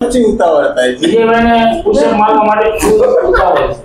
પછી ઉતાવળ થાય છે. વિજયભાઈને પુષપ મારવા માટે ઉતાવળ છે.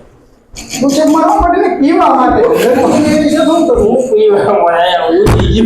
પૂછે મારવા માટે ને પીવા માટે? ગરમી વિશે શું કરું? હું પીવા મળે ઉડી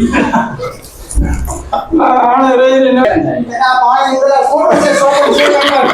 આણે રહી રહીને આ પાણી બધા સોપન છે સોપન સેકન્ડમાં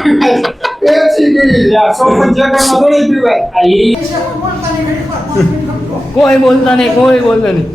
પેપ્સી પીવી છે. આ સોપન સેકન્ડમાં થોડી પીવાય. આ ઈ કોઈ બોલતા નહીં કોઈ બોલતા નહીં.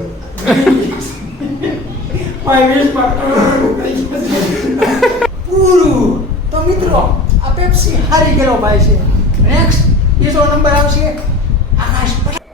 આ હારી ગયેલો ભાઈ છે. નેક્સ્ટ બીજો નંબર આવશે આકાશ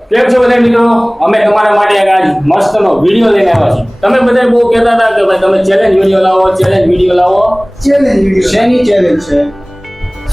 કેમ છો બધા મિત્રો? અમે તમારા માટે આજ મસ્તનો વીડિયો લઈને આવ્યા છીએ. તમે બધા બહુ કહેતા હતા કે ભાઈ તમે ચેલેન્જ વીડિયો લાવો ચેલેન્જ વીડિયો લાવો. ચેલેન્જ વીડિયો શેની ચેલેન્જ છે?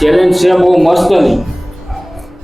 ચેલેન્જ છે બહુ મસ્તની.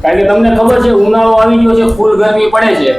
કારણ કે તમને ખબર છે ઉનાળો આવી ગયો છે ફૂલ ગરમી પડે છે.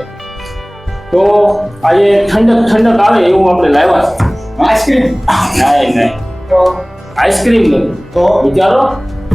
તો આજે ઠંડક ઠંડક આવે એવું આપણે લાવ્યા છે આઈસ્ક્રીમ નહીં નહીં તો આઈસ્ક્રીમનું તો? વિચારો?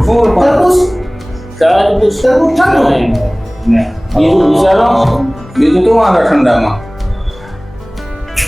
ફૂલ તરબૂચ? તરબૂચ? તરબૂચ ઠંડુ. બીજું વિચારો? બીજું તો આવે ઠંડામાં?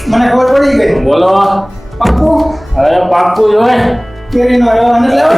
મને ખબર પડી ગઈ. બોલો. પાક્કું? હવે પાક્કું જોય હોય. કેરીનો આવ્યો અને લેવો?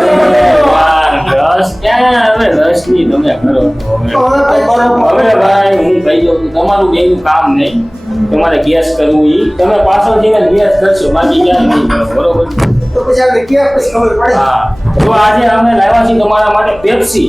રસ ક્યાં? હવે રસની તમે કરો. હવે. ભાઈ હું કહી દઉં તમારું બેનું કામ નહીં. તમારે ગેસ કરવું ઈ તમે પાછળ જઈને ગેસ કરશો બાકી ક્યાં નહીં બરોબર તો પછી આપણે ક્યાં પછી ખબર પડે હા તો આજે અમે લાવ્યા છીએ તમારા માટે પેપ્સી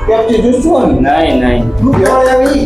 પેપ્સી જોશું ને નહીં નહીં દૂધ લેવા આવી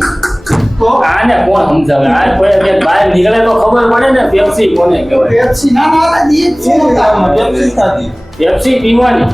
તો આને કોણ સમજાવે આ કોઈ કે બહાર નીકળે તો ખબર પડે ને પેપ્સી કોને કહેવાય પેપ્સી ના ના હતા ઈ જ શું છે કામ પેપ્સી ખાધી પેપ્સી પીવાની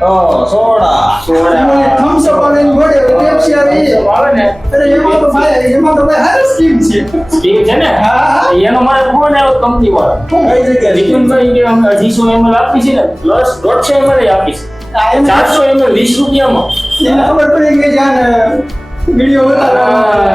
ઓ સોડા. એમાં thumbs up આવે ને ગોળે પેપ્સી આવે આવે ને? અરે એમાં તો ભાઈ એમાં તો ભાઈ હારી સ્કીમ છે. સ્કીમ છે ને? હા, હા. એનો મારે ફોન આવ્યો કંપની વાળો. કઈ જગ્યાએ? નિકુંજભાઈ કે અમે અઢીસો ml આપી છે ને? પ્લસ દોઢસો ml આપી છે. આ એમ ચારસો ml વીસ રૂપિયામાં. એને ખબર પડી ગઈ છે આને વીડિયો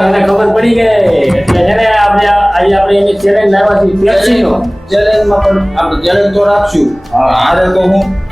એને ખબર પડી ગઈ. એટલે છે ને આપણે આ- આજે આપણે એની ચેલેન્જ લાવ્યા છીએ પેપ્સીનો ચેલેન્જમાં પણ આપણે ચેલેન્જ તો રાખશું. હા. હારે તો હું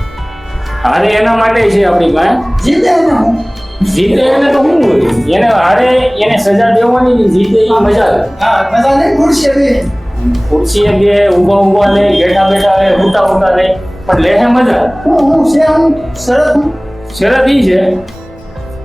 હારે એના માટે છે આપણી પાસે? જીતે ને હું. જીતે એને તો શું હોય? એને હારે એને સજા દેવાની ને જીતે એ મજા આવે હા મજા નહીં ખુરશી રે ખુરશી બે ઊભા ઊભા લે બેઠા બેઠા લે ઉટા ઉટા લે. પણ લેહે મજા? હું હું છે હું શરત હું. શરત ઈ છે.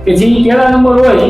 કે જે પહેલા નંબર હોય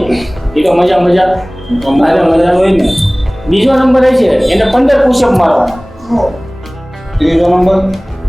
એ તો મજા મજા મારે મજા હોય ને. બીજો નંબર એ છે એને પંદર પુશઅપ મારવા. હો. ત્રીજો નંબર?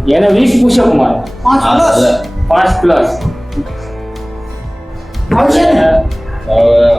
એને વીસ પુશઅપ મારે. પાંચ હા, હવે પાંચ પ્લસ આવશે ને?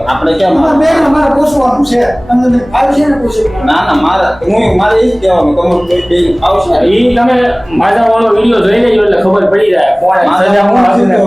આપણે કેમ અમારે બે ને અમારે પૂછવાનું છે. તમને આવશે ને પૂછે ના ના મારે હું મારે એ જ કહેવાનું તમારું કોઈ બે આવશે. એ તમે મારા વાળો વિડિયો જોઈ લેજો એટલે ખબર પડી જાય કોણ મારા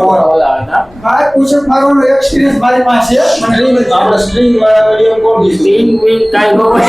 વાળો ઓલા હતા ભાઈ પૂછે મારો એક્સપિરિયન્સ મારી પાસે મને આપણે સ્ટ્રીંગ વાળા વિડિયો કોણ દી સ્ટ્રીંગ વીક કાઈ ખબર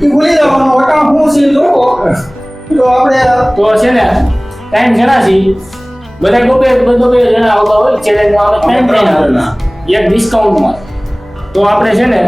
એ ભૂલી જવાનો ઓટા હું છે લોકો? તો આપણે તો છે ને ટાઈમ જણા છે. બધા ગોપે બધો બે જણા આવતા હોય ચેલેન્જમાં આપણે ટાઈમ ત્રણ જણા એક ડિસ્કાઉન્ટમાં તો આપણે છે ને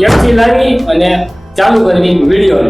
વ્યક્તિ લાવી અને ચાલુ કરવી વીડિયો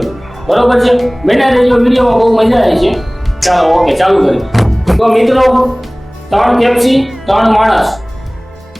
બરોબર છે? બના રહેજો વિડીયોમાં બહુ મજા આવી છે. ચાલો ઓકે ચાલુ કરી તો મિત્રો ત્રણ પેપ્સી ત્રણ માણસ.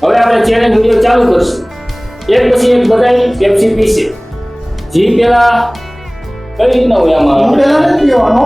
હવે આપણે ચેલેન્જ વીડિયો ચાલુ કરશું. એક પછી એક બધાય પેપ્સી પીશે. જી પેલા કઈ રીતના હોય આમાં? પેલા નથી પીવાનો.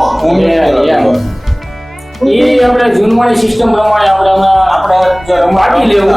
એ આપણે જૂનવાણી સિસ્ટમ પ્રમાણે આપણે આપણે રમાટી લેવું.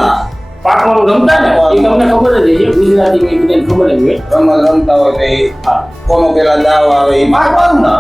પાકવાનું રમતા ને? એ તમને ખબર જ છે ગુજરાતી ની બધાને ખબર જ હોય. રમત રમતા હોય તો એ કોનો પેલા દાવ આવે એ મારવાનું ને?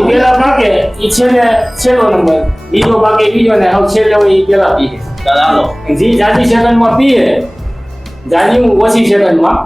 એ પેલા પાકે એ છેલ્લે છેલ્લો નંબર. બીજો પાકે બીજો ને હવે છેલ્લે હોય એ પેલા પીએ. ચાલો જે જાજી સેકન્ડમાં પીએ. જાજી ઓછી સેકન્ડમાં.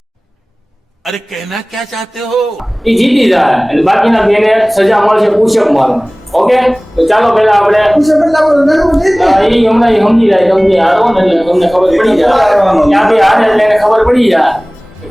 અરે કહેના ક્યાં ચાહતે હો? એ જીતી જાય. અને બાકીના બેને સજા મળશે પુષપ મારવા ઓકે? તો ચાલો પહેલા આપણે પૂછે પેલા બોલો નરમ જાય ઈ હમણાં સમજી જાય તમને હારો ને એટલે તમને ખબર પડી જાય. ત્યાં બે હારે એટલે એને ખબર પડી જાય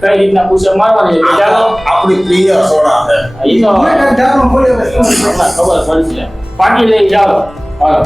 કઈ રીતના પુશઅપ મારવાની છે. ચાલો. આપણી પ્રિય સોડા છે. ઈ તો મેં ખબર પડશે પાટી લઈ ચાલો હાલો.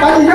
ભાઈ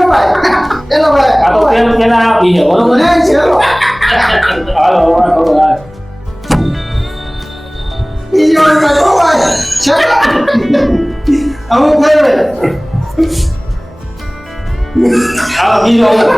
એલો ભાઈ. આ તો પેલા પેલા આપી છે બરોબર? હાલો. હવે ખબર હાલો. બીજી વાર ભાઈ ઓ ભાઈ છે અમુક ભાઈ ભાઈ હાલો બીજો હું.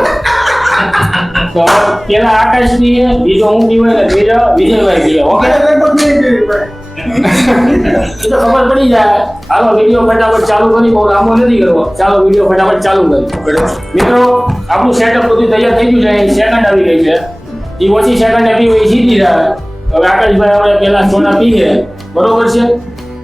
તો પેલા આકાશ પીએ બીજો હું પીવે ને બીજો વિજયભાઈ પીએ ઓકે એ તો ખબર પડી જાય હાલો વીડિયો ફટાફટ ચાલુ કરી બહુ લાંબો નથી કરવો ચાલો વીડિયો ફટાફટ ચાલુ કરી મિત્રો, આપણું સેટઅપ બધું તૈયાર થઈ ગયું છે સેકન્ડ આવી ગઈ છે એ ઓછી સેકન્ડ આવી હોય સીધી જાય હવે આકાશભાઈ આપણે પેલા સોના પીએ. બરોબર છે?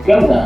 કેમ ના?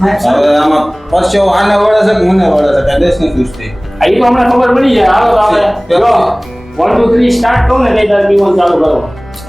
હવે આમાં પરસેવો આને વળે છે કે મને વળે છે? કે દેશની દૃષ્ટિ આ તો હમણાં ખબર પડી જાય. હાલો તો આપણે જો વન ટુ થ્રી સ્ટાર્ટ કરો ને નહીં તારે ચાલુ કરો.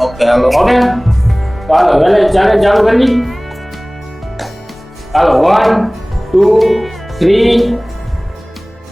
ઓકે હાલો. ઓકે? હાલો ચાલે ચાલુ કરી. હાલો વન ટુ થ્રી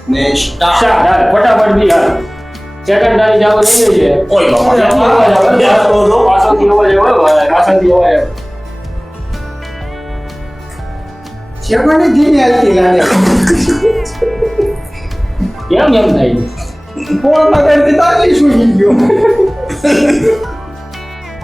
ને સ્ટાર્ટ. ફટાફટ બી હાલ. સેકન્ડ તારી જાવ ગઈ છે ઓય બાપા. પાછળથી અવાજ આવે, પાછળથી અવાજ આવે, અવાજ. શેકોની ધીમી હાલતી લાગે? કેમ એમ થાય? ફોન પકડતી તાલી શું ગયો.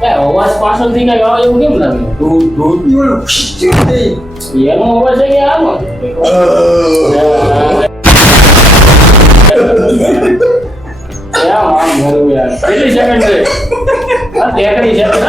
એ અવાજ પાછળથી કઈ આવે એવું કેમ લાગે? ધૂળ ધૂળ. એનો અવાજ છે કે આનો? કેમ આમ ભરવું યાર. કેટલી સેકન્ડ છે? આ તેકડી સેકન્ડ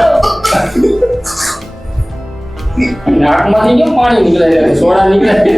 નાકમાંથી કેમ પાણી નીકળે છે? સોડા નીકળે છે?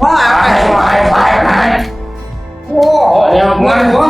વાહ હાય, હાય, હાય, હાય. ઓહો ઓહો,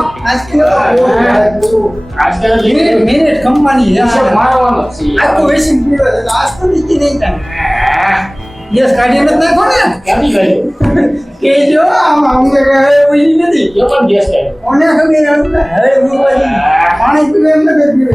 આજકાલ મિનિટ છે હિસાબ મારવાનો છે. આજ તો વેસી પીડો છે આજ તો નીચે નહીં યસ કાઢીને જ નાખો ને. ક્યાંથી ગયો કે જો આમ અમને કહે ઉઈ નથી. એ પણ ગેસ થાય કોને ખબર હવે હું પાણી પીવે એમ નથી પીવે.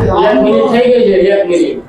થઈ ગઈ છે એક મિનિટ.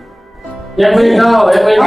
એક મિનિટ ના એક મિનિટ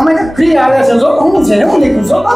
અમે ફ્રી આવે છે જો હું છે હું લીખું છો તો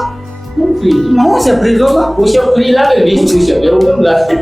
હું ફ્રી હું છે ફ્રી જો તો પુષપ ફ્રી લાગે વીસ પુષપ એવું કેમ લાગે?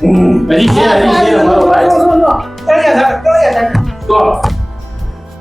હજી છે હજી છે મારો ભાઈ. જો, જો, જો. તળિયા થાય, તળિયા થાય. તો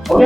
ઓકે?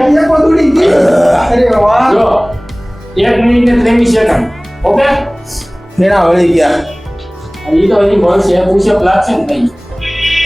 જો એક મિનિટ ને ત્રેવીસ સેકન્ડ ઓકે? ફેરા વળી ગયા. એ તો હજી મળશે પુષપ લાગશે ને ભાઈ.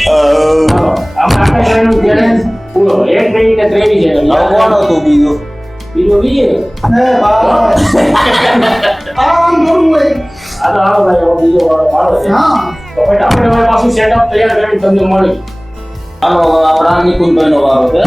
આપણે આખા પૂરો એક મિનિટ ને ત્રેવીસ સેકન્ડ હવે કોણ હતું બીજું. બીજો બીજે? હે બાબા આમ દોડવું હોય. આ તો હાલો ભાઈ બીજો વાળો મારો છે. હા. તો ફટાફટ હવે પાછું સેટઅપ તૈયાર કરીને તમને મળી. હાલો આપણા નિકુંજભાઈ નો વારો છે.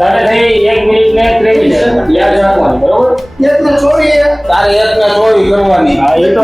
તારે થઈ એક મિનિટ ને ત્રેવીસ સેકન્ડ યાદ રાખવાની બરોબર? એક ને ચોરી તારે એક ને કરવાની. હા એ તો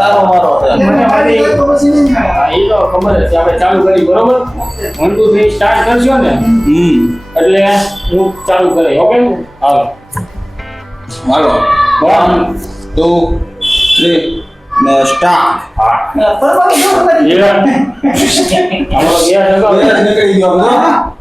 તારો વારો છે એક ને તો પછી નહીં હા એ તો ખબર છે. આપણે ચાલુ કરી બરોબર? વન ટુ થ્રી સ્ટાર્ટ કરશો ને. હમ. એટલે હું ચાલુ કરે ઓકે? હાલો. હાલો. વન ટુ થ્રી ને સ્ટાર્ટ. હા. કરી? એ આપણો ગેસ નીકળી ગયો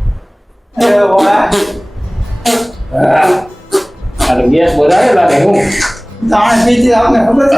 બધો અરે વાહ. હા આ તો ગેસ વધારે લાગે હું જાણે પીતી આપને ખબર છે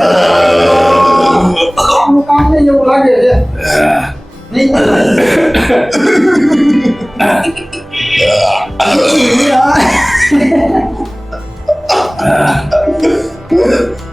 આનું કામ નહીં એવું લાગે છે નહીં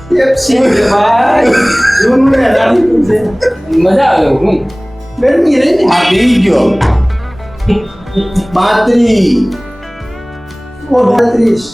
પેપ્સી છે ભાઈ જૂનું ને જાણીતું છે મજા આવે હું ગરમી પાંત્રી ઓગણત્રીસ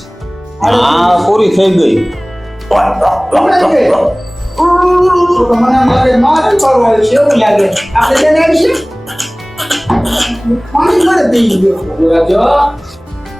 આ પૂરી થઈ ગઈ.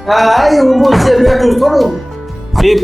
હા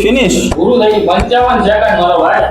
ફિનિશ પૂરું થઈ પંચાવન સેકન્ડ મારો ભાઈ.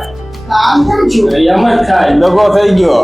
આમ કેમ છું? એમ જ થાય. દગો થઈ ગયો.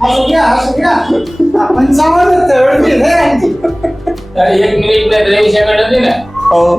હાસો ગયા હાસો ગયા. આ પંચાવન જ તો અડધી થઈ એક મિનિટ ને ત્રેવીસ સેકન્ડ હતી ને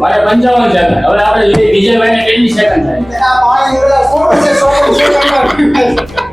મારે પંચાવન સેકન્ડ હવે આપણે વિજયભાઈ ને સેકન્ડ થાય. આ પાણી બધા સોળ છે સોળ સેકન્ડમાં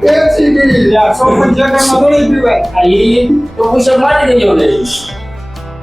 પેપ્સી પીવી લે સોળ સેકન્ડમાં થોડી પીવાય. આ ઈ તો પુષપ મારી દેજો લે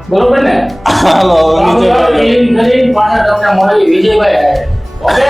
બરોબર ને? હાલો કરીને પાછા તમને મળી વિજયભાઈ ઓકે?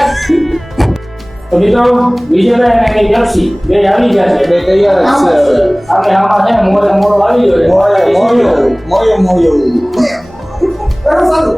તો મિત્રો વિજયભાઈ અને કઈ જર્સી બે આવી ગયા છે. બે તૈયાર જ છે આપણે આમાં છે ને મોડે આવી ગયો છે. મોયો મોયો મોયો. કરો ચાલુ.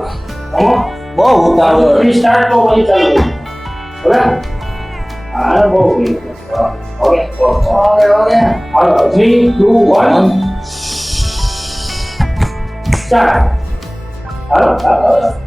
હમો? બહુ ઉતાવળ. ફ્રી સ્ટાર્ટ તો પછી ચાલુ. કરીએ. બરાબર બહુ ઓકે ઓકે. ઓકે હાલો થ્રી ટુ વન સ્ટાર્ટ હાલો હાલો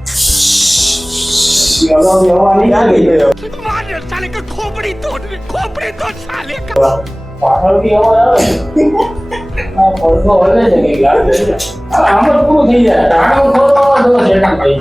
આમ જ થઈ જાય ટાણો ખોલતો અવાજ છે ભાઈ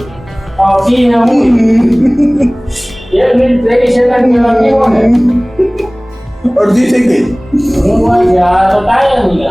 એક મિનિટ ત્રેવીસ સેકન્ડ અડધી થઈ ગઈ. હું યાર કાંઈ નથી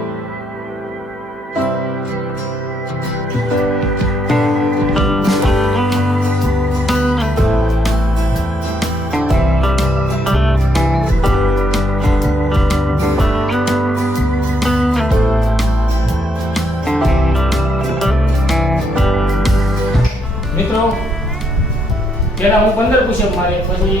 હું પંદર પુષઅપ મારી પછી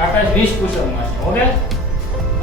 આકાશ વીસ પુષઅપ મારશે ઓકે?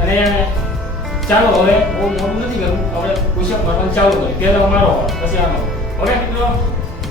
અને ચાલો હવે, બહુ મોટું નથી કરવું હવે પુષઅપ મારવાનું ચાલુ કરી પહેલા મારો પછી આનો. ઓકે મિત્રો?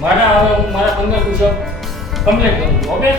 મારા હવે હું મારા પંદર પુષઅપ કમ્પ્લીટ કરું છું, ઓકે?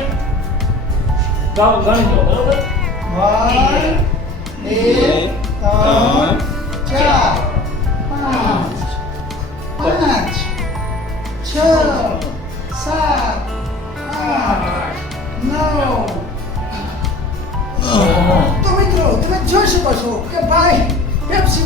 તો ગણી લો, બરોબર?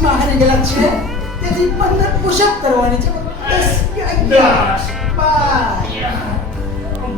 પેપ્સીમાં હારી ગયેલા છે. તેથી પંદર પુષઅપ કરવાની છે. દસ અગિયાર. બાર.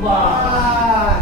બાર.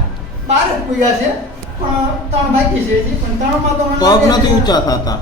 બાર. પૂજા છે. પણ ત્રણ બાકી છે હજી. પણ ત્રણમાં તો મને પગ નથી ઊંચા થતા.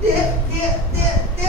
તે તે તે તે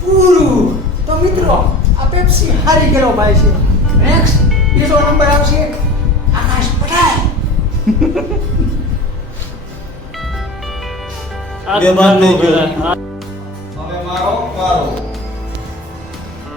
પૂરું. તો મિત્રો આ પેપ્સી હારી ગયેલો ભાઈ છે. નેક્સ્ટ બીજો નંબર આવશે.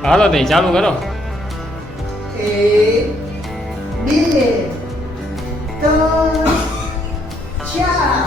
હાલો તઈ ચાલુ કરો એક બે ત્રણ ચાર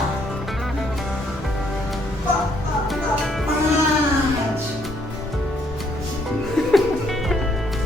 પા- પા- પા- પાંચ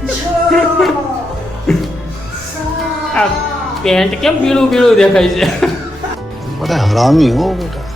છ આ સાત પેન્ટ કેમ પીળું પીળું દેખાય છે? બધા હરામી હો બેટા.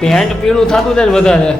પેન્ટ પીળું થતું છે વધારે.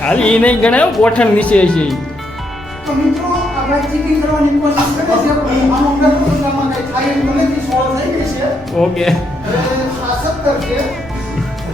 હાલ એ નહીં ગણાય ગોઠણ નીચે છે આપણે ચીટિંગ કરવાની કોશિશ કરીએ છીએ પણ આનો પ્રયત્ન કરવામાં કંઈ થાય એમ નથી સોળ થઈ ગઈ છે. ઓકે. આ સત્તર છે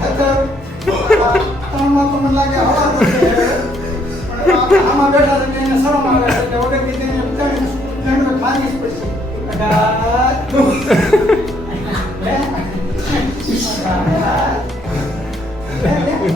સત્તર ત્રણમાં તો મને લાગે હવા છે આમાં બેઠા છે એને શરમ આવે છે એટલે વગર કીધે એને ઉતારીને દંડ મારીશ પછી.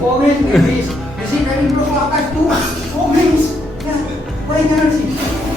ઓગણીસ વીસ હજી કરી લોકો આકાશ તું ઓગણીસ. કોઈ નથી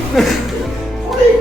કોઈ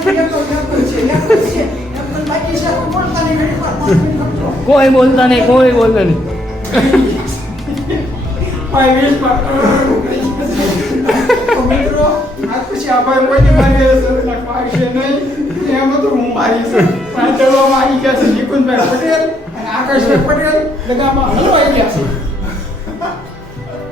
બોલતા નહીં છે છે છે કોઈ બોલતા નહીં કોઈ બોલતા નહીં ભાઈ વીસ પર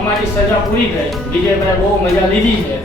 અમારી સજા પૂરી થઈ. વિજયભાઈ બહુ મજા લીધી છે.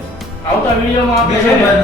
આવતા વિડીયોમાં આપણે છે બીજા ને,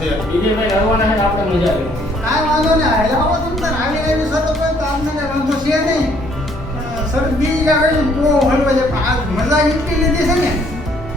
છે. વિજયભાઈ હરવાના છે આપણે મજા લેવું કાંઈ વાંધો નહીં હલાવો તમ તાર હાલી આવી શરત હોય તો કાંઈ વાંધો છે નહીં. સર બીજી આવે ને તો હલવા પણ આ મજા એટલી લીધી છે ને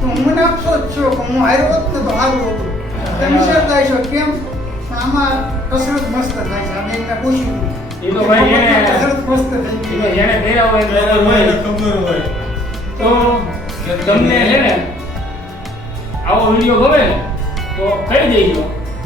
તો હું મને જ છો કે હું હાર્યો હોત ને તો હારું હતું. તમે સર થાય છો કેમ? આમાં કસરત મસ્ત થાય છે અમે એમને પૂછ્યું. એ તો ભાઈ એને- કસરત મસ્ત થઈ એને હોય હોય. તો તમને છે ને આવો વીડિયો ગમે ને તો કહી દેજો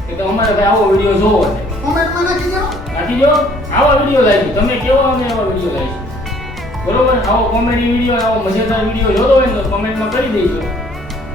કે અમારે ભાઈ આવો વીડિયો જોવો છે. કોમેન્ટમાં નાખી દો. નાખી દો? આવા વીડિયો લાવી તમે કેવો અમે આવા વીડિયો લાવીશું બરોબર? આવો કોમેડી વીડિયો આવો મજેદાર વીડિયો જોતો હોય ને તો કોમેન્ટમાં કરી દેજો.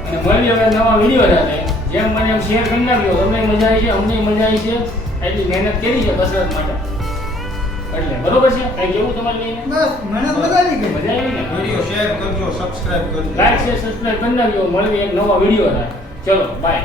અને મળી હવે નવા વીડિયો સાથે. જેમ મને એમ શેર કરી નાખ્યો તમને મજા આવી છે અમને મજા આવી છે. એટલી મહેનત કરી છે કસરત માટે. એટલે બરોબર છે? કઈ કેવું તમારે લઈને? બસ મને મજા આવી ગઈ. મજા આવી ને વિડિયો શેર કરજો સબસ્ક્રાઇબ કરજો. લાઈક શેર સબસ્ક્રાઇબ કરી નાખજો મળવી એક નવો વીડિયો થાય ચલો બાય